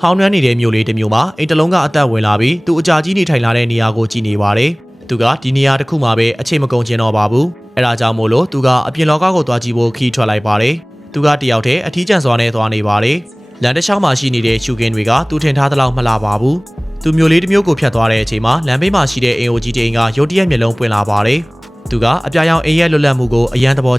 ဟောင်းနှမ်းနေတဲ့မြို့လေးတစ်မြို့မှာအိမ်တစ်လုံးကအသက်ဝင်လာပြီးသူအကြာကြီးနေထိုင်လာတဲ့နေရာကိုကြည့်နေပါတယ်။သူကဒီနေရာတစ်ခုမှာပဲအချိန်မကုန်ကျင်တော့ပါဘူး။အဲဒါကြောင့်မို့လို့သူကအပြင်လောကကိုသွားကြည့်ဖို့ခီးထွက်လိုက်ပါတယ်။သူကတယောက်တည်းအထီးကျန်စွာနဲ့သွားနေပါတယ်။လမ်းတစ်လျှောက်မှာရှိနေတဲ့ရှူကင်တွေကသူထင်ထားသလောက်မလှပါဘူး။သူမျိုးလေးတစ်မျိုးကိုဖြတ်သွားတဲ့အချိန်မှာလမ်းဘေးမှာရှိတဲ့အိမ်အိုကြီးတိန်ကရုတ်တရက်မျက်လုံးပွင့်လာပါတယ်။သူကအပြာရောင်အိမ်ရဲ့လွတ်လပ်မှုကိုအယံသဘော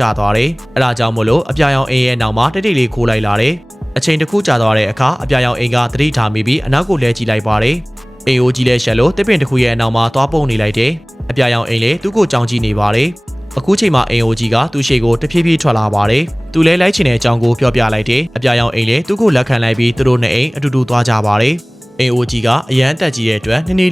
ကျသွားတယ်။အဲဒါကြောင့်မို့လို့အပြာရောင်အိမ်ရဲ့နောက်မှာတိတ်တိတ်လေးခိုးလိုက်လာတယ်။ အချိန်တစ်ခုကြာသွားတဲ့အခါအပြာရောင်အိမ်ကသတိထားမိပြီးအနောက်ကိုလဲကြည့်လိုက်ပါတယ်။အိမ်အိုကြီးလဲရှက်လို့တစ်ပင်တစ်ခုရဲ့အနောက်မှာသွားပုတ်နေလိုက်တယ်။အပြာရောင်အိမ်လည်းသူ့ကိုကြောင်ကြည့်နေပါတယ်။အခုချိန်မှာအိမ်အိုကြီးကသူ့ရှေ့ကိုတဖြည်းဖြည်းထွက်လာပါတယ်။သူလဲလိုက်ချင်တဲ့အကြောင်းကိုပြောပြလိုက်တယ်။အပြာရောင်အိမ်လည်းသူ့ကိုလက်ခံလိုက်ပြီးသူတို့နှစ်အိမ်အတူတူသွားကြပါတယ်။အိမ်အိုကြီးကအရန်တက်ကြီးတဲ့အတွက်နှင်းနှီး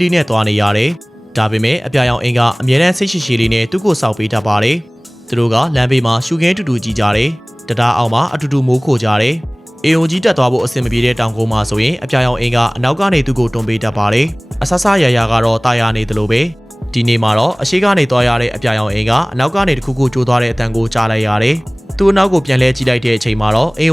လေးနဲ့သွားနေရတယ်။ဒါပေမဲ့အပြာရောင်အိမ်ကအမြဲတမ်းစိတ်ရှိရှိလေးနဲ့သူ့ကိုစောက်ပေးတတ်ပါတယ်။သူတို့ကလမ်းဘေးမှာရှူခင်းတူတူကြည့်ကြတယ်။တံတားအောင်မှာအတူတူမိုးခိုကြတယ်။ အေယုံကြီးတက်သွားဖို့အဆင်မပြေတဲ့တောင်ကုန်းမှာဆိုရင်အပြာရောင်အိမ်ကအနောက်ကနေသူ့ကိုတွန်းပေးတတ်ပါတယ်။အဆဆရရကတော့တာယာနေတယ်လို့ပဲ။ဒီနေ့မှာတော့အရှိကနေသွားရတဲ့အပြာရောင်အိမ်ကအနောက်ကနေတစ်ခုခုကျိုးသွားတဲ့အတန်ကိုကြားလိုက်ရတယ်။သူ့အနောက်ကိုပြန်လဲကြည့်လိုက်တဲ့အချိန်မှာတော့အိမ်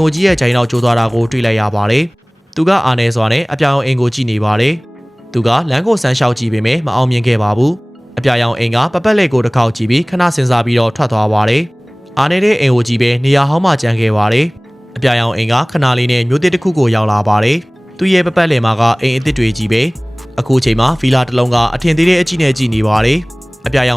အိုကြီးရဲ့ဂျိုင်းနောက်ကျိုးသွားတာကိုတွေ့လိုက်ရပါတယ်။သူကအာနေစွာနဲ့အပြာရောင်အိမ်ကိုကြည့်နေပါတယ်။သူကလမ်းကိုဆန်းလျှောက်ကြည့်ပေမဲ့မအောင်မြင်ခဲ့ပါဘူး။အပြာရောင်အိမ်ကပပက်လက်ကိုတစ်ခေါက်ကြည့်ပြီးခဏစဉ်းစားပြီးတော့ထွက်သွားပါတယ်။အာနေတဲ့အိမ်ကိုကြည့်ပဲနေရာဟောင်းမှကြံခဲ့ပါတယ်။ အပြာရောင်အိမ်ကခဏလေးနဲ့မြို့တစ်တစ်ခုကိုရောက်လာပါတယ်။သူ့ရဲ့ပပက်လယ်မှာကအိမ်အစ်စ်တွေကြီးပဲ။အခုချိန်မှာဗီလာတစ်လုံးကအထင်သေးတဲ့အကြည့်နဲ့ကြည့်နေပါတယ်။အပြာရော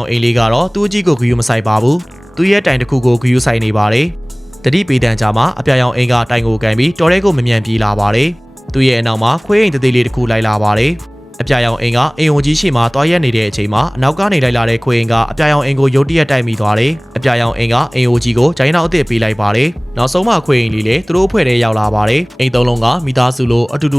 င်အိမ်လေးကတော့သူ့အကြည့်ကိုဂယူမဆိုင်ပါဘူး။သူ့ရဲ့တိုင်တစ်ခုကိုဂယူဆိုင်နေပါတယ်။တတိပေတန်ကြမှာအပြာရောင်အိမ်ကတိုင်ကိုကန်ပြီးတော်ရဲကိုမမြန်ပြေးလာပါတယ်။သူ့ရဲ့အနောက်မှာခွေးအိမ်တသေးလေးတစ်ခုလိုက်လာပါတယ်။အပြာရောင်အိမ်ကအိမ်ဝန်ကြီးရှိမှတွားရက်နေတဲ့အချိန်မှာအနောက်ကနေလိုက်လာတဲ့ခွေးအိမ်ကအပြာရောင်အိမ်ကိုရုတ်တရက်တိုက်မိသွားတယ်။အ ပြာရောင်အိမ်ကအိမ်ဝန်ကြီးကိုဂျိုင်းနောက်အစ်စ်ပေးလိုက်ပါတယ်။နောက်ဆုံးမှခွေးအိမ်လေးလည်းသူတို့အဖွဲ့ထဲရောက်လာပါတယ်။အိမ်သုံးလုံးကမိသားစုလိုအတူတူ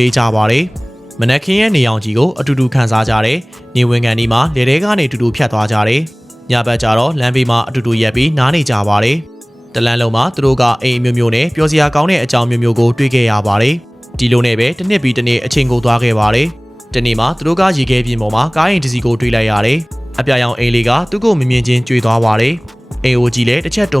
နေကြပါတယ်။မနက်ခင်းရဲ့နေအောင်ကြီးကိုအတူတူခန်းစားကြတယ်။နေဝင်ကန်ဒီမှာလေတဲကနေအတူတူဖြတ်သွားကြတယ်။ညဘက်ကျတော့လမ်းဘေးမှာအတူတူရက်ပြီးနားနေကြပါတယ်။တလန်းလုံးမှာသူတို့ကအိမ်အမျိုးမျိုးနဲ့ပျော်စရာကောင်းတဲ့အကြောင်းမျိုးမျိုးကိုတွေ့ခဲ့ရပါတယ်။ဒီလိုနဲ့ပဲတစ်နှစ်ပြီးတစ်နေ့အချိန်ကိုသွားခဲ့ပါတယ်။ဒီနေ့မှာသူတို့ကရေခဲပြင်ပေါ်မှာကားရင်တစ်စီးကိုတွေ့လိုက်ရတယ်။အပြာရောင်အိမ်လေးကသူ့ကိုမမြင်ချင်းကြွေသွားပါတယ်။ အိမ်အိုကြီးလည်းတစ်ချက်တုံ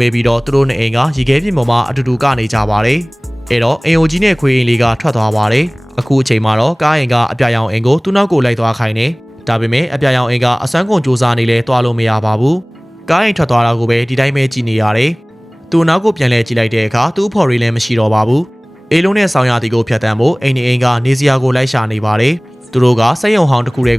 ပေးပြီးတော့သူတို့နှစ်အိမ်ကရေခဲပြင်ပေါ်မှာအတူတူကနေကြပါတယ်။အဲ့တော့အိမ်အိုကြီးနဲ့ခွေးအိမ်လေးကထွက်သွားပါတယ်။အခုအချိန်မှာတော့ကားရင်ကအပြာရောင်အိမ်ကိုသူ့နောက်ကိုလိုက်သွားခိုင်းတယ်။ဒါပေမဲ့အပြာရောင်အိမ်ကအစမ်းကုန်စူးစမ်းနေလဲတွားလို့မရပါဘူး။ကားရင်ထွက်သွားတာကိုပဲဒီတိုင်းပဲကြည့်နေရတယ်။သူ့နောက်ကိုပြန်လဲကြည့်လိုက်တဲ့အခါသူ့ဖော်ရီလည်းမရှိတော့ပါဘူး။အေးလုံးနဲ့ဆောင်းရသည်ကိုဖျက်တမ်းဖို့အိမ်နေအိမ်ကနေစရာကိုလိုက်ရှာနေပါတယ်။သူတို့ကစက်ရုံဟောင်းတစ်ခုတည်း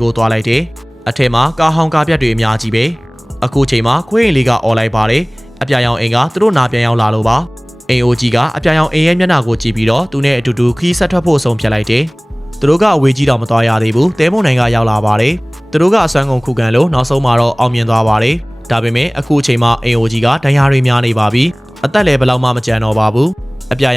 ကိုသွားလိုက်တယ်။အထက်မှာကားဟောင်းကားပြတ်တွေအများကြီးပဲ။ အခုချိန်မှာခွေးအိမ်လေးကអော်လိုက်ပါတယ်။အပြာရောင်အိမ်ကသူတို့နာပြန်ရောက်လာလို့ပါ။အိမ်အိုကြီးကအပြာရောင်အိမ်ရဲ့မျက်နှာကိုကြည့်ပြီးတော့သူနဲ့အတူတူခီးဆက်ထွက်ဖို့ဆုံးဖြတ်လိုက်တယ်။သူတို့ကအဝေးကြီးတော့မသွားရသေးဘူး။တဲမုန်နိုင်ကရောက်လာပါတယ်။သူတို့ကအစွမ်းကုန်ခုခံလို့နောက်ဆုံးမှာတော့အောင်မြင်သွားပါတယ်။ဒါပေမဲ့အခုအချိန်မှာအိမ်အိုကြီးကဒဏ်ရာတွေများနေပါပြီ။အသက်လည်းဘယ်လောက်မှမကြမ်းတော့ပါဘူး။အပြာ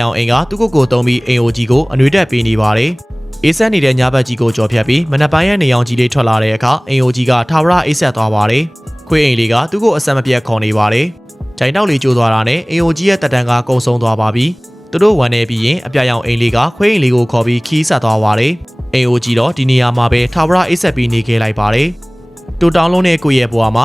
ရောင်အိမ်ကသူ့ကိုယ်ကိုတုံးပြီးအိမ်အိုကြီးကိုအနှွေးတက်ပေးနေပါတယ်။အေးဆက်နေတဲ့ညဘက်ကြီးကိုကြော်ဖြတ်ပြီးမနက်ပိုင်းရဲ့နေအောင်ကြီးလေးထွက်လာတဲ့အခါအိမ်အိုကြီးကထာဝရအေးဆက်သွားပါတယ်။ ခွေးအိမ်လေးကသူ့ကိုအဆက်မပြတ်ခေါ်နေပါတယ်။ဂျိုင်တောက်လေးကျိုးသွားတာနဲ့အိမ်အိုကြီးရဲ့တက်တန်ကကုံဆုံးသွားပါပြီ။သူတို့ဝန်နေပြီးရင်အပြာရောင်အိမ်လေးကခွေးအိမ်လေးကိုခေါ်ပြီးခီးဆက်သွားပါတယ်။အိမ်အိုကြီးတော့ဒီနေရာမှာပဲထာဝရအေးဆက်ပြီးနေခဲ့လိုက်ပါတယ်။တူတောင်းလုံးနဲ့ကိုယ့်ရဲ့ဘဝမှာ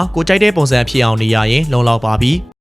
ကိုကြိုက်တဲ့ပုံစံဖြစ်အောင်နေရရင်လုံလောက်ပါပြီ။